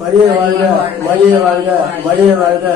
மரிய வாழ்க மரிய வாழ்க மரிய வாழ்க.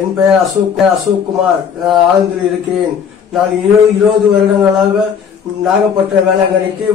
என் பெயர் அசோக் அசோக் குமார். நான் ஆழ்ந்தில் இருக்கிறேன். நான் இருபது இருபது வருடங்களாக நாகப்பட்ட வேளாங்கண்ணிக்கு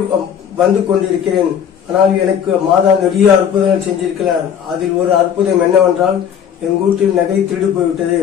வந்து கொண்டிருக்கிறேன். ஆனால் எனக்கு மாதா நிறைய அற்புதங்கள் செஞ்சிருக்கிறார். அதில் ஒரு அற்புதம் என்னவென்றால் என் வீட்டில் நகை திருடு போய்விட்டது.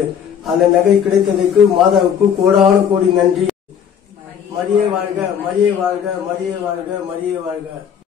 அந்த நகை கிடைத்ததற்கு மாதாவுக்கு கோடான கோடி நன்றி. மரிய வாழ்க மரிய வாழ்க மரிய வாழ்க மரிய வாழ்க.